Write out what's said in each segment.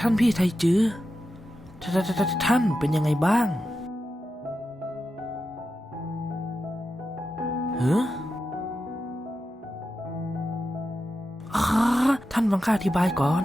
ท่านพี่ไทจื้อท่านเป็นยังไงบ้างเฮ้อท่านฟังข้าอธิบายก่อน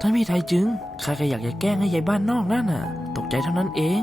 ท่านพี่ไทจึงข้าก็อยากจะแกล้งให้ยายบ้านนอกนั่นน่ะ ตกใจเท่านั้นเอง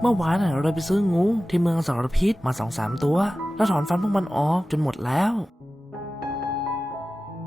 เมื่อวานน่ะเราไปซื้องูที่เมืองสารพิษมาสองสามตัว แล้วถอนฟันพวกมันออกจนหมดแล้ว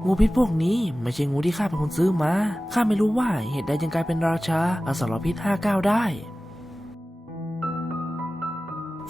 งูพิษพวกนี้ไม่ใช่งูที่ข้าเป็นคนซื้อมา ข้าไม่รู้ว่าเหตุใดจึงกลายเป็นราชาอสรพิษห้าเก้าได้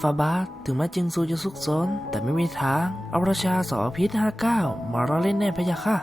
ฟาบาสถึงแม้จิงซูจะซุกซนแต่ไม่มีทาง เอาราชาอสรพิษห้าเก้ามาล้อเล่นแน่พะยะค่ะ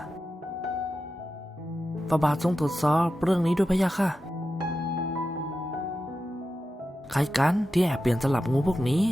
ฟาบาสทรงตรวจสอบเรื่องนี้ด้วยพะยะค่ะ ใครกันที่แอบเปลี่ยนสลับงูพวกนี้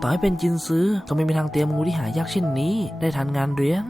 ต่อให้เป็นจินซื้อก็ไม่มีทางเตรียมงูที่หายากเช่นนี้ ได้ทันงานเลี้ยง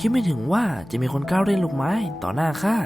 คิดไม่ถึงว่าจะมีคนก้าวเล่นลูกไม้ต่อหน้าข้า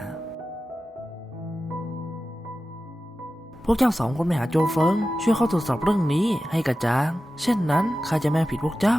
พวกเจ้าสองคนไปหาโจเฟิง ช่วยเข้าตรวจสอบเรื่องนี้ให้กระจ่าง เช่นนั้นข้าจะไม่ผิดพวกเจ้า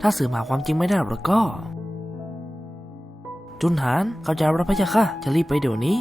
ถ้าสืบหาความจริงไม่ได้แล้วก็ จุนหานเข้าใจรับพะยะค่ะจะรีบไปเดี๋ยวนี้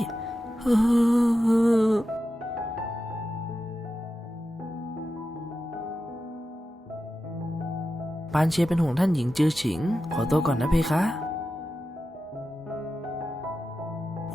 ปานเชียเป็นห่วงท่านหญิงจือฉิง ขอตัวก่อนนะเพคะ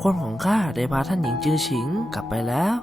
คนของข้าได้พาท่านหญิงจือฉิงกลับไปแล้ว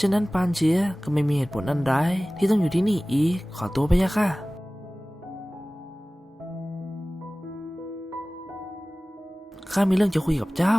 ฉะนั้นปานเชียก็ไม่มีเหตุผลอันใดที่ต้องอยู่ที่นี่อีก ขอตัวไปยะค่ะ ข้ามีเรื่องจะคุยกับเจ้า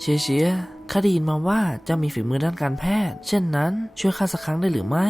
เชียเชีย ข้าได้ยินมาว่าเจ้ามีฝีมือด้านการแพทย์ เช่นนั้น ช่วยข้าสักครั้งได้หรือไม่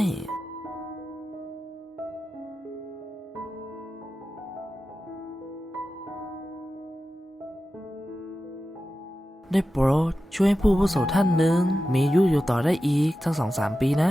ได้โปรดช่วยให้ผู้โสท่านหนึ่งมีอายุอยู่ต่อได้อีกทั้งสองสามปีนะ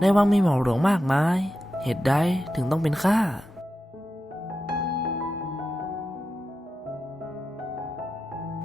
ในวังมีหมอหลวงมากมาย เหตุใดถึงต้องเป็นข้า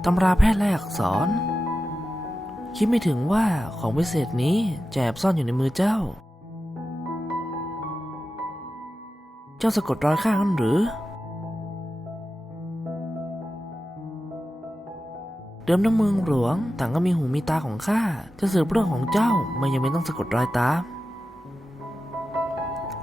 ตำราแพทย์และอักษร คิดไม่ถึงว่าของพิเศษนี้จะแอบซ่อนอยู่ในมือเจ้า เจ้าสะกดรอยข้างนั้นหรือ เดิมน้ำเมืองหลวง ต่างก็มีหูมีตาของข้า จะสืบเรื่องของเจ้าไม่ยังไม่ต้องสะกดรอยตาม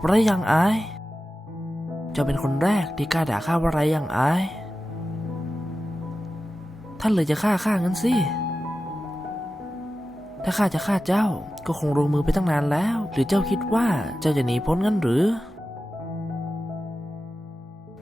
ไรยังอาย เจ้าเป็นคนแรกที่กล้าด่าข้าว่าไรยังอาย ท่านเลยจะฆ่าข้างั้นสิ ถ้าข้าจะฆ่าเจ้าก็คงลงมือไปตั้งนานแล้ว หรือเจ้าคิดว่าเจ้าจะหนีพ้นงั้นหรือ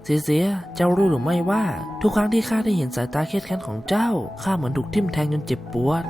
เสียเสียเจ้ารู้หรือไม่ว่า ทุกครั้งที่ข้าได้เห็นสายตาเครียดแค้นของเจ้าข้าเหมือนถูกทิ่มแทงจนเจ็บปวด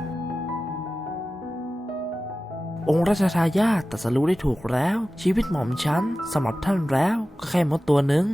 องค์ราชทายาทตรัสรู้ได้ถูกแล้ว ชีวิตหม่อมฉันสำหรับท่านแล้วก็แค่มดตัวหนึ่ง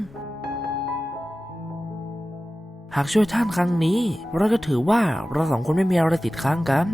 ากช่วยท่านครั้งนี้ เราก็ถือว่าเราสองคนไม่มีอะไรติดค้างกัน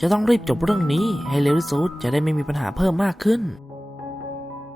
จะต้องรีบจบเรื่องนี้ให้เร็วที่สุดจะได้ไม่มีปัญหาเพิ่มมากขึ้น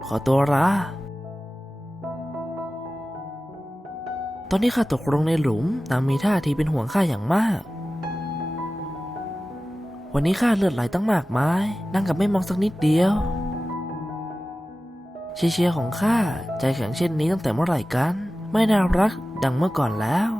ขอตัวลาตอนนี้ข้าตกลงในหลุมนางมีท่าทีเป็นห่วงข้าอย่างมาก วันนี้ข้าเลือดไหลตั้งมากมายนั่งกับไม่มองสักนิดเดียวเชียร์ของข้าใจแข็งเช่นนี้ตั้งแต่เมื่อไหร่กัน ไม่น่ารักดังเมื่อก่อนแล้ว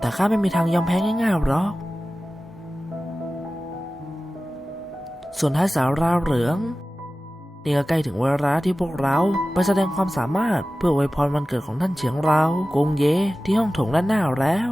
แต่ข้าไม่มีทางยอมแพ้ง่ายๆหรอก ส่วนท้ายสาวราวเหลืองนี่ก็ใกล้ถึงเวลาที่พวกเราไปแสดงความสามารถเพื่ออวยพรวันเกิดของท่านเฉียงเรากงเยที่ห้องโถงด้านหน้าแล้ว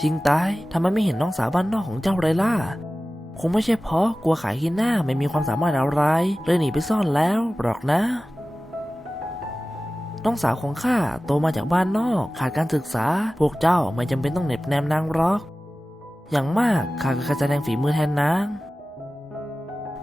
ชิงตายทำไมไม่เห็นน้องสาวบ้านนอกของเจ้าเลยล่ะคงไม่ใช่เพราะกลัวขายขี้หน้าไม่มีความสามารถอะไรเลยหนีไปซ่อนแล้วหรอกนะ น้องสาวของข้าโตมาจากบ้านนอก ขาดการศึกษา พวกเจ้าไม่จำเป็นต้องเหน็บแนมนางหรอก อย่างมากข้าก็แค่แสดงฝีมือแทนนาง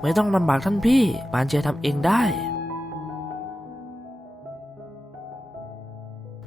ไม่ต้องลำบากท่านพี่ ปานเชียทำเองได้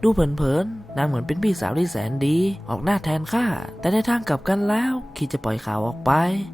ดูเผินๆนางเหมือนเป็นพี่สาวที่แสนดี ออกหน้าแทนข้า แต่ในทางกลับกันแล้ว คิดจะปล่อยข่าวออกไป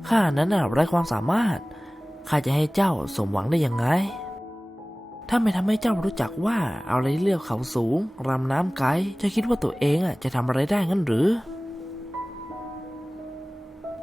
ข้านั้นน่ะไร้ความสามารถ ข้าจะให้เจ้าสมหวังได้ยังไง ถ้าไม่ทำให้เจ้ารู้จักว่าเอาอะไรเลือกเขาสูงรำน้ำไกลจะคิดว่าตัวเองอะจะทำอะไรได้งั้นหรือ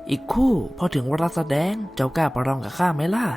อีกคู่พอถึงเวลาแสดงเจ้ากล้าประลองกับข้าไหมล่ะ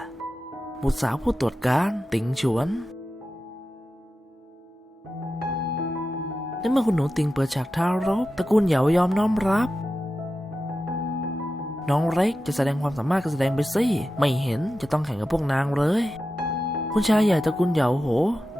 บุตรสาวผู้ตรวจการติงฉวนในเมื่อคุณหนูติงเปิดฉากท้ารบตระกูลเหยายอมน้อมรับ น้องเล็กจะแสดงความสามารถก็แสดงไปสิไม่เห็นจะต้องแข่งกับพวกนางเลย คุณชายใหญ่ตระกูลเหยาโห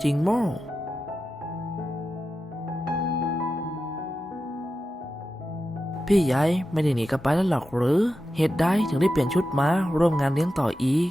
จริงโม่พี่ใหญ่ไม่ได้หนีกลับไปแล้วหรอกหรือ เหตุใดถึงได้เปลี่ยนชุดมาร่วมงานเลี้ยงต่ออีก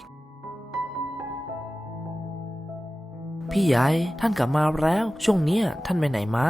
พี่ใหญ่ท่านกลับมาแล้ว ช่วงเนี้ยท่านไปไหนมา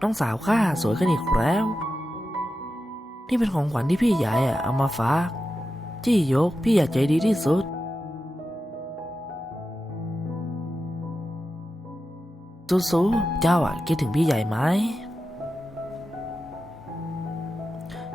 น้องสาวข้าสวยขึ้นอีกแล้ว นี่เป็นของขวัญที่พี่ใหญ่เอามาฝาก จี้ยกพี่ใหญ่ใจดีที่สุด สู้ๆเจ้าอะคิดถึงพี่ใหญ่ไหม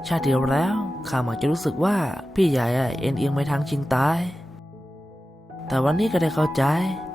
ชาติเดียวแล้วข้ามักจะรู้สึกว่าพี่ใหญ่เอ็นเอียงไปทางชิงตาย แต่วันนี้ก็ได้เข้าใจ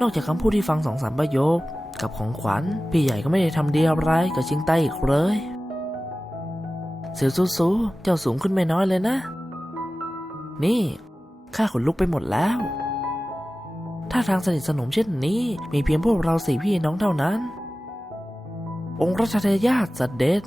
นอกจากคำพูดที่ฟังสองสามประโยค กับของขวัญ พี่ใหญ่ก็ไม่ได้ทำเดียวอะไรกับชิงตายอีกเลยเสียวสู้ๆเจ้าสูงขึ้นไม่น้อยเลยนะ นี่ข้าขนลุกไปหมดแล้ว ถ้าทางสนิทสนมเช่นนี้ มีเพียงพวกเราสี่พี่น้องเท่านั้น องค์รัชทายาทเด็จ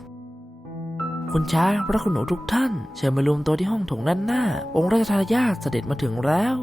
คุณช้ายพระคุณหนูทุกท่าน เชิญมารวมตัวที่ห้องถงด้านหน้า องค์ราชทายาทเสด็จมาถึงแล้ว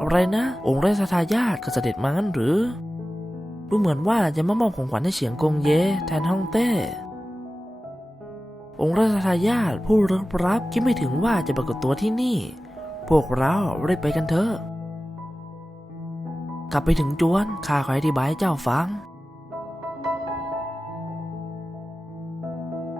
อะไรนะ องค์ราชทายาทก็เสด็จมางั้นหรือดูเหมือนว่าจะมามอบของขวัญให้เฉียงกงเย แทนฮ่องเต้ องค์ราชทายาทผู้รับรับคิดไม่ถึงว่าจะปรากฏตัวที่นี่ พวกเรารีบไปกันเถอะ กลับไปถึงจวนข้าขออธิบายให้เจ้าฟัง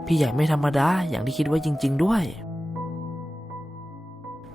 พี่ใหญ่ไม่ธรรมดาอย่างที่คิดไว้จริง ๆ ด้วย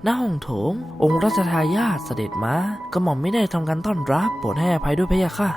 หน้าห้องโถง องค์รัชทายาทเสด็จมากระหม่อมไม่ได้ทำการต้อนรับโปรดให้อภัยด้วยพะยะค่ะ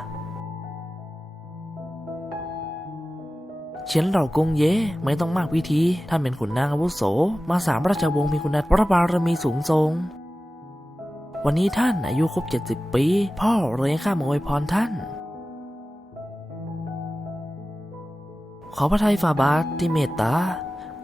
เฉียนเหล่ากงเย่ไม่ต้องมากวิธีท่านเป็นขุนนางอาวุโส มาสามราชวงศ์มีคุณพระบารมีสูงทรง วันนี้ท่านอายุครบ 70 ปี พ่อเลยข้ามอวยพรท่าน ขอพระทัยฝ่าบาทที่เมตตา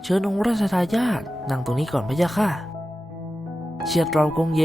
เชิญองค์ราชทายาทนั่งตรงนี้ก่อนพะยะค่ะ เชียดเรากงเย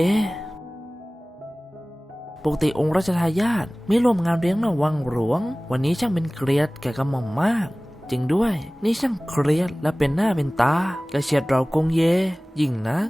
ปกติองค์ราชทายาทไม่ร่วมงานเลี้ยงนวังหลวง วันนี้ช่างเป็นเกลียดแก่กระหม่อมมาก จริงด้วย นี่ช่างเกลียดและเป็นหน้าเป็นตากับเชียดเรากงเย ยิ่งนัก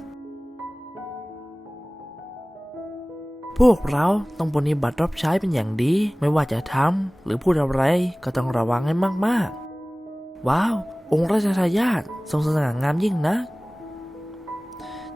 พวกเราต้องปฏิบัติรับใช้เป็นอย่างดี ไม่ว่าจะทำหรือพูดอะไรก็ต้องระวังให้มากๆ ว้าว องค์ราชทายาททรงสง่างามยิ่งนัก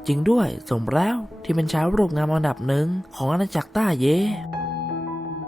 จริงด้วยสมแล้วที่เป็นชาวรูปงามอันดับหนึ่งของอาณาจักรต้าเย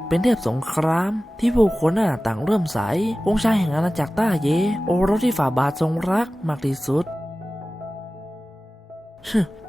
เป็นเทพสงครามที่ผู้คนน่ะต่างเริ่มใสองค์ชายแห่งอาณาจักรต้าเย โอรสที่ฝ่าบาททรงรักมากที่สุด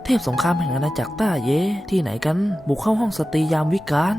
เทพสงครามแห่งอาณาจักรต้าเย ที่ไหนกัน บุกเข้าห้องสตรียามวิกาล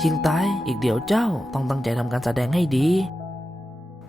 ชิงตายอีกเดี๋ยวเจ้าต้องตั้งใจทำการแสดงให้ดี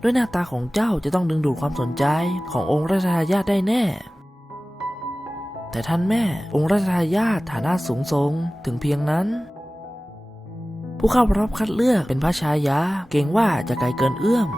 ด้วยหน้าตาของเจ้าจะต้องดึงดูดความสนใจขององค์ราชทายาทได้แน่ แต่ท่านแม่องค์ราชทายาทฐานะสูงส่งถึงเพียงนั้น ผู้เข้ารับคัดเลือกเป็นพระชายา เกรงว่าจะไกลเกินเอื้อม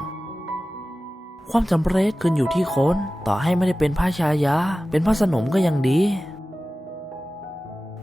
ความสำเร็จขึ้นอยู่ที่คน ต่อให้ไม่ได้เป็นพระชายา เป็นพระสนมก็ยังดี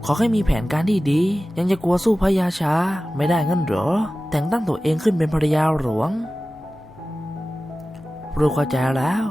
ขอให้มีแผนการที่ดี ยังจะกลัวสู้พระยาชา ไม่ได้งั้นเหรอ แต่งตั้งตัวเองขึ้นเป็นภรรยาหลวง รู้เข้าใจแล้ว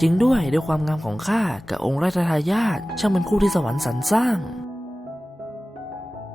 จริงด้วยด้วยความงามของข้ากับองค์ราชทายาทช่างเป็นคู่ที่สวรรค์สรรสร้าง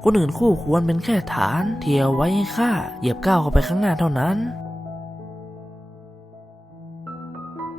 คนอื่นคู่ควรเป็นแค่ฐาน เทียวไว้ให้ข้าเหยียบก้าวเข้าไปข้างหน้าเท่านั้น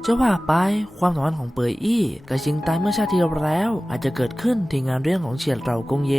จะว่าไปความสัมพันธ์ของเปยอี้กับชิงตายเมื่อชาติที่แล้ว อาจจะเกิดขึ้นที่งานเรื่องของเฉียดเรากงเย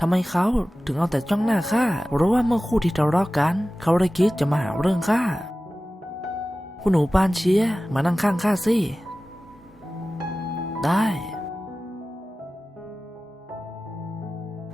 ทำไมเขาถึงเอาแต่จ้องหน้าข้าหรือว่าเมื่อคู่ที่ทะเลาะกัน เขาเลยคิดจะมาหาเรื่องข้าคุณหนูปานเชียมานั่งข้างข้าสิ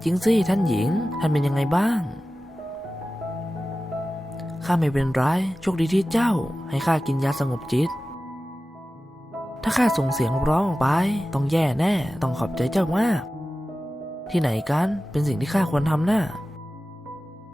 จริงสิท่านหญิง ท่านเป็นยังไงบ้าง ข้าไม่เป็นไรโชคดีที่เจ้า ให้ข้ากินยาสงบจิต ถ้าข้าส่งเสียงร้องออกไป ต้องแย่แน่ ต้องขอบใจเจ้ามาก ที่ไหนกันเป็นสิ่งที่ข้าควรทำน่ะ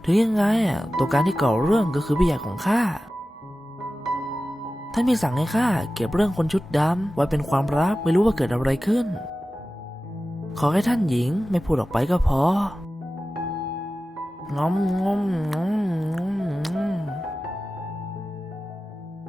ถึงยังไงอะตัวการที่ก่อเรื่องก็คือพี่ใหญ่ของข้า ท่านมีสั่งให้ข้าเก็บเรื่องคนชุดดำไว้เป็นความลับไม่รู้ว่าเกิดอะไรขึ้น ขอให้ท่านหญิงไม่พูดออกไปก็พองอมงอมงอมงอมงอม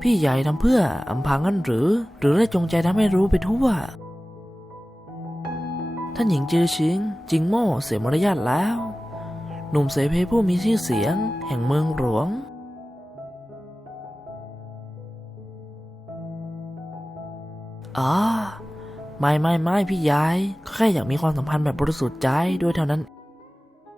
พี่ใหญ่ทำเพื่ออำพรางกันหรือ หรือได้จงใจทำให้รู้ไปทั่ว ท่านหญิงจือชิง จิงโม่เสียมารยาทแล้ว หนุ่มเสเพผู้มีชื่อเสียง แห่งเมืองหลวงอ๋อ ไม่ไม่ไม่พี่ยายก็แค่อยากมีความสัมพันธ์แบบบริสุทธิ์ใจด้วยเท่านั้น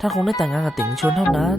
ถ้าคงได้แต่งงานกับติ๋งชวนเท่านั้น